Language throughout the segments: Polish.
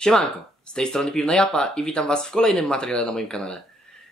Siemanko, z tej strony Piwna Japa i witam Was w kolejnym materiale na moim kanale.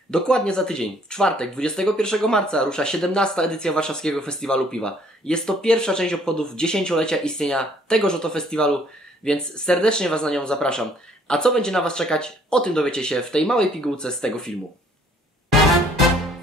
Dokładnie za tydzień, w czwartek, 21 marca rusza 17. edycja Warszawskiego Festiwalu Piwa. Jest to pierwsza część obchodów dziesięciolecia istnienia tegoż oto festiwalu, więc serdecznie Was na nią zapraszam. A co będzie na Was czekać, o tym dowiecie się w tej małej pigułce z tego filmu.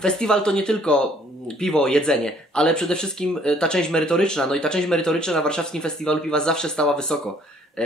Festiwal to nie tylko mm, piwo, jedzenie, ale przede wszystkim e, ta część merytoryczna. No i ta część merytoryczna na warszawskim festiwalu piwa zawsze stała wysoko. E,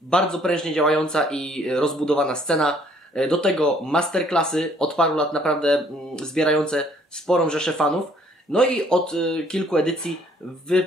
bardzo prężnie działająca i rozbudowana scena. E, do tego masterclassy od paru lat naprawdę mm, zbierające sporą rzeszę fanów. No i od kilku edycji wy,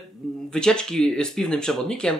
wycieczki z piwnym przewodnikiem.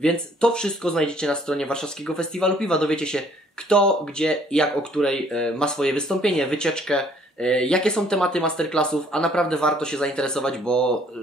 Więc to wszystko znajdziecie na stronie Warszawskiego Festiwalu Piwa. Dowiecie się kto, gdzie, jak, o której ma swoje wystąpienie, wycieczkę, E, jakie są tematy masterclassów, a naprawdę warto się zainteresować, bo e,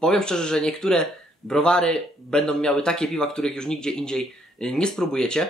powiem szczerze, że niektóre browary będą miały takie piwa, których już nigdzie indziej e, nie spróbujecie.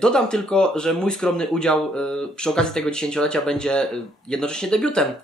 Dodam tylko, że mój skromny udział przy okazji tego dziesięciolecia będzie jednocześnie debiutem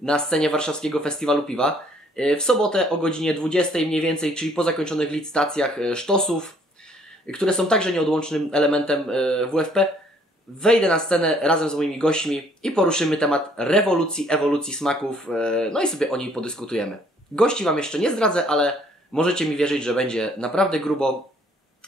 na scenie Warszawskiego Festiwalu Piwa. W sobotę o godzinie 20 mniej więcej, czyli po zakończonych licytacjach sztosów, które są także nieodłącznym elementem WFP, wejdę na scenę razem z moimi gośćmi i poruszymy temat rewolucji, ewolucji smaków, no i sobie o niej podyskutujemy. Gości Wam jeszcze nie zdradzę, ale możecie mi wierzyć, że będzie naprawdę grubo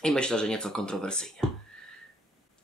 i myślę, że nieco kontrowersyjnie.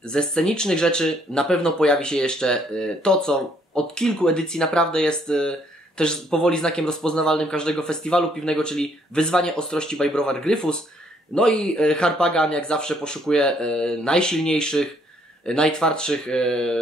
Ze scenicznych rzeczy na pewno pojawi się jeszcze e, to, co od kilku edycji naprawdę jest e, też powoli znakiem rozpoznawalnym każdego festiwalu piwnego, czyli wyzwanie ostrości by Browar Gryfus. No i Harpagan jak zawsze poszukuje najsilniejszych, najtwardszych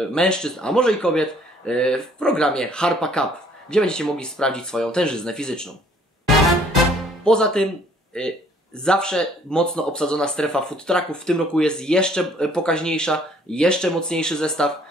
mężczyzn, a może i kobiet w programie Harpa Cup, gdzie będziecie mogli sprawdzić swoją tężyznę fizyczną. Poza tym e, zawsze mocno obsadzona strefa food trucków. W tym roku jest jeszcze pokaźniejsza, jeszcze mocniejszy zestaw,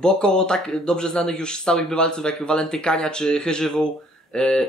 bo koło tak dobrze znanych już stałych bywalców jak Walentykania czy Chyżywół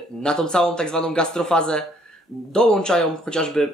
na tą całą tak zwaną gastrofazę dołączają chociażby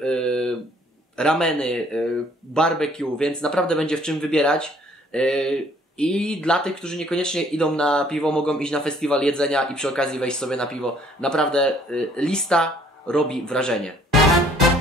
rameny, y, barbecue, więc naprawdę będzie w czym wybierać. Y, I dla tych, którzy niekoniecznie idą na piwo, mogą iść na festiwal jedzenia i przy okazji wejść sobie na piwo. Naprawdę y, lista robi wrażenie.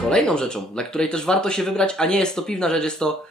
Kolejną rzeczą, dla której też warto się wybrać, a nie jest to piwna rzecz, jest to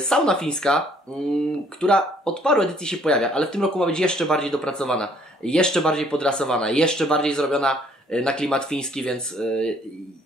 sauna fińska, mm, która od paru edycji się pojawia, ale w tym roku ma być jeszcze bardziej dopracowana, jeszcze bardziej podrasowana, jeszcze bardziej zrobiona na klimat fiński, więc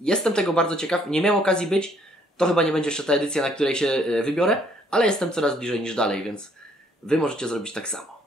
jestem tego bardzo ciekaw. Nie miałem okazji być, to chyba nie będzie jeszcze ta edycja, na której się e, wybiorę, ale jestem coraz bliżej niż dalej, więc Wy możecie zrobić tak samo.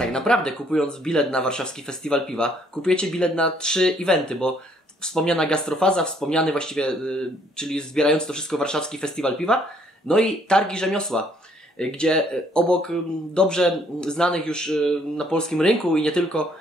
Tak naprawdę, kupując bilet na warszawski festiwal piwa, kupujecie bilet na trzy eventy, bo wspomniana gastrofaza, wspomniany właściwie, yy, czyli zbierając to wszystko warszawski festiwal piwa, no i targi rzemiosła, yy, gdzie yy, obok dobrze znanych już na polskim rynku i nie tylko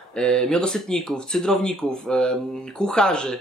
miodosytników, cydrowników, kucharzy,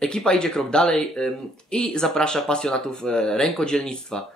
Ekipa idzie krok dalej i zaprasza pasjonatów rękodzielnictwa.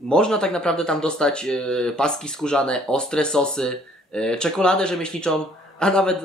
Można tak naprawdę tam dostać e, paski skórzane, ostre sosy, e, czekoladę rzemieślniczą, a nawet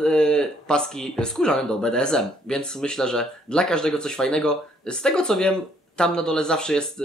paski skórzane do BDSM. Więc myślę, że dla każdego coś fajnego. Z tego co wiem, tam na dole zawsze jest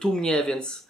tłumnie, więc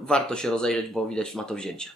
warto się rozejrzeć, bo widać ma to wzięcie.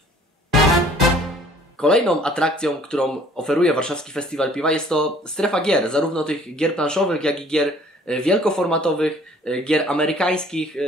Kolejną atrakcją, którą oferuje Warszawski Festiwal Piwa jest to strefa gier, zarówno tych gier planszowych, jak i gier e, wielkoformatowych, e, gier amerykańskich, e,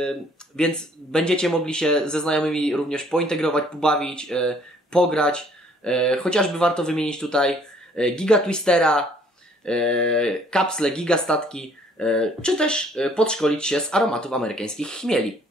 więc będziecie mogli się ze znajomymi również pointegrować, pobawić, pograć. Chociażby warto wymienić tutaj Giga Twistera, kapsle, gigastatki, czy też podszkolić się z aromatów amerykańskich chmieli.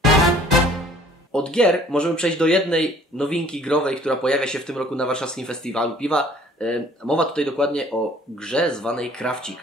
Od gier możemy przejść do jednej nowinki growej, która pojawia się w tym roku na warszawskim festiwalu piwa. E, mowa tutaj dokładnie o grze zwanej Krawcik.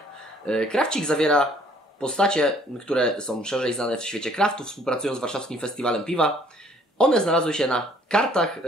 E, Krawcik zawiera postacie, które są szerzej znane w świecie kraftu, współpracują z warszawskim festiwalem piwa. One znalazły się na kartach, e,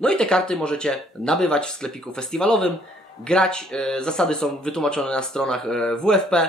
no i te karty możecie nabywać w sklepiku festiwalowym, grać. Zasady są wytłumaczone na stronach WFP.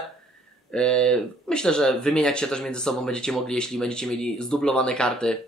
Myślę, że wymieniać się też między sobą będziecie mogli, jeśli będziecie mieli zdublowane karty.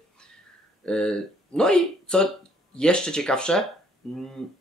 No i co jeszcze ciekawsze, mm,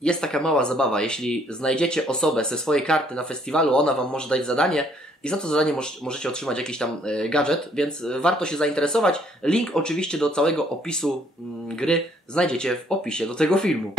jest taka mała zabawa. Jeśli znajdziecie osobę ze swojej karty na festiwalu, ona Wam może dać zadanie i za to zadanie możecie otrzymać jakiś tam y, gadżet, więc warto się zainteresować. Link oczywiście do całego opisu mm, gry znajdziecie w opisie do tego filmu.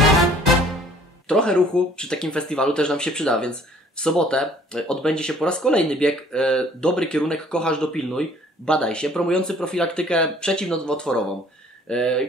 Trochę ruchu przy takim festiwalu też nam się przyda, więc w sobotę odbędzie się po raz kolejny bieg Dobry kierunek Kochasz dopilnuj, badaj się, promujący profilaktykę przeciwnowotworową.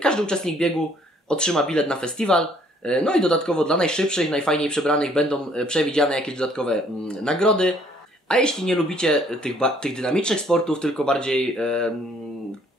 Każdy uczestnik biegu otrzyma bilet na festiwal, no i dodatkowo dla najszybszych, najfajniej przebranych będą przewidziane jakieś dodatkowe mm, nagrody. A jeśli nie lubicie tych, tych dynamicznych sportów, tylko bardziej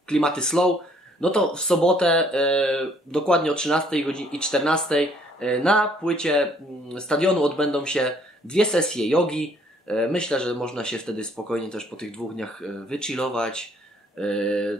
klimaty slow, no to w sobotę e, dokładnie o 13 godzinie i 14 e, na płycie mm, stadionu odbędą się dwie sesje jogi. E, myślę, że można się wtedy spokojnie też po tych dwóch dniach wychillować,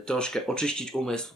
troszkę oczyścić umysł.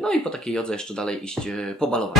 No i po takiej jodze jeszcze dalej iść pobalować.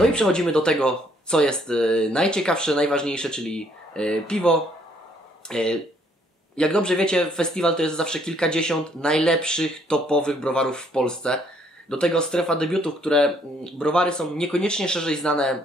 No i przechodzimy do tego, co jest najciekawsze, najważniejsze, czyli piwo. Jak dobrze wiecie, festiwal to jest zawsze kilkadziesiąt najlepszych, topowych browarów w Polsce. Do tego strefa debiutów, które mm, browary są niekoniecznie szerzej znane,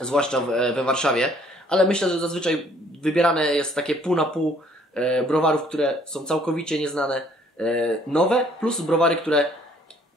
zwłaszcza we Warszawie, ale myślę, że zazwyczaj wybierane jest takie pół na pół e, browarów, które są całkowicie nieznane, e, nowe, plus browary, które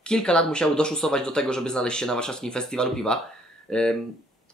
kilka lat musiały doszusować do tego, żeby znaleźć się na warszawskim festiwalu piwa.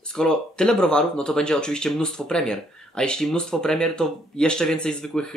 Skoro tyle browarów, no to będzie oczywiście mnóstwo premier. A jeśli mnóstwo premier, to jeszcze więcej zwykłych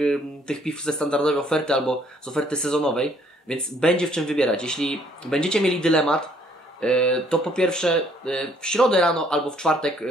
tych piw ze standardowej oferty albo z oferty sezonowej, więc będzie w czym wybierać. Jeśli będziecie mieli dylemat, e, to po pierwsze e, w środę rano albo w czwartek, e,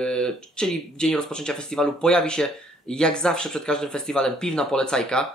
czyli w dzień rozpoczęcia festiwalu, pojawi się jak zawsze przed każdym festiwalem piwna polecajka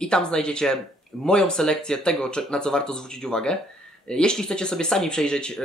i tam znajdziecie moją selekcję tego, na co warto zwrócić uwagę. Jeśli chcecie sobie sami przejrzeć,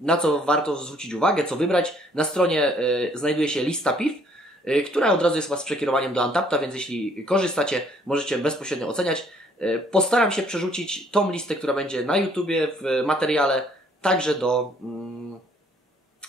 na co warto zwrócić uwagę, co wybrać, na stronie znajduje się lista piw, Y, która od razu jest Was przekierowaniem do Antapta, więc jeśli korzystacie, możecie bezpośrednio oceniać. Y, postaram się przerzucić tą listę, która będzie na YouTubie w materiale, także do mm,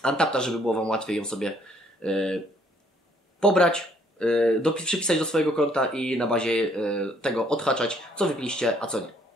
Antapta, żeby było Wam łatwiej ją sobie pobrać, do, przypisać do swojego konta i na bazie tego odhaczać, co wypiliście, a co nie.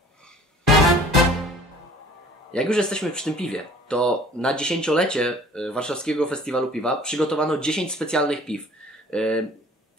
Jak już jesteśmy przy tym piwie, to na dziesięciolecie Warszawskiego Festiwalu Piwa przygotowano 10 specjalnych piw. E,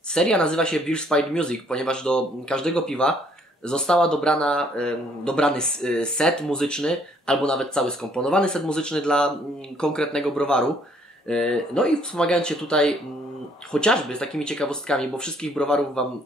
seria nazywa się Beer Fight Music, ponieważ do każdego piwa została dobrana, dobrany e, set muzyczny, albo nawet cały skomponowany set muzyczny dla konkretnego browaru. E, no i wspomagając się tutaj chociażby z takimi ciekawostkami, bo wszystkich browarów Wam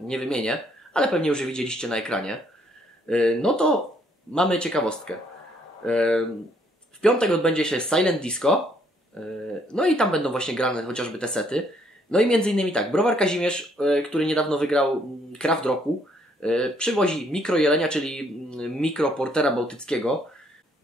nie wymienię, ale pewnie już je widzieliście na ekranie, no to mamy ciekawostkę. W piątek odbędzie się Silent Disco, no i tam będą właśnie grane chociażby te sety. No i między innymi tak, Browar Kazimierz, e, który niedawno wygrał mm, Kraft Roku, e, przywozi mikrojelenia, czyli mm, mikroportera bałtyckiego.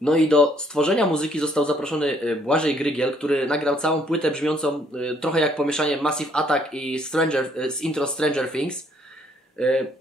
No i do stworzenia muzyki został zaproszony e, Błażej Grygiel, który nagrał całą płytę brzmiącą trochę jak pomieszanie Massive Attack i Stranger, z intro Stranger Things.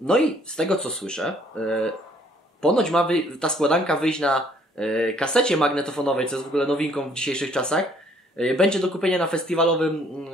No i z tego co słyszę, ponoć ma ta składanka wyjść na kasecie magnetofonowej, co jest w ogóle nowinką w dzisiejszych czasach. E, będzie do kupienia na festiwalowym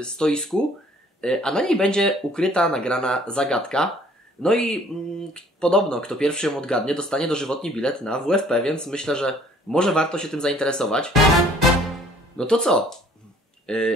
e, stoisku, e, a na niej będzie ukryta, nagrana zagadka. No i mm, podobno, kto pierwszy ją odgadnie, dostanie dożywotni bilet na WFP, więc myślę, że może warto się tym zainteresować. No to co?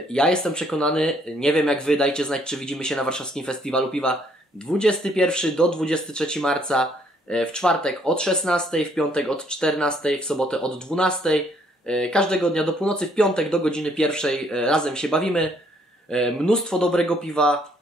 Ja jestem przekonany, nie wiem jak wy, dajcie znać, czy widzimy się na warszawskim festiwalu piwa 21 do 23 marca, w czwartek od 16, w piątek od 14, w sobotę od 12. E, każdego dnia do północy, w piątek do godziny pierwszej e, razem się bawimy. E, mnóstwo dobrego piwa,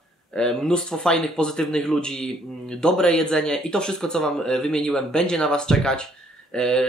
mnóstwo fajnych, pozytywnych ludzi, mm, dobre jedzenie i to wszystko, co Wam wymieniłem, będzie na Was czekać.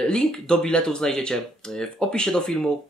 Link do biletów znajdziecie w opisie do filmu.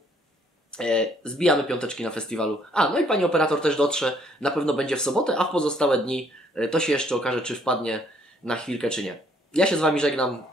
Zbijamy piąteczki na festiwalu. A, no i pani operator też dotrze. Na pewno będzie w sobotę, a w pozostałe dni to się jeszcze okaże, czy wpadnie na chwilkę, czy nie. Ja się z Wami żegnam.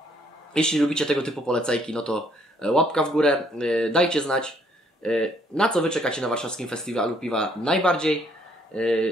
Jeśli lubicie tego typu polecajki, no to E, łapka w górę, e, dajcie znać, e, na co wy czekacie na warszawskim festiwalu piwa najbardziej.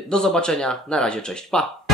Do zobaczenia, na razie, cześć, pa!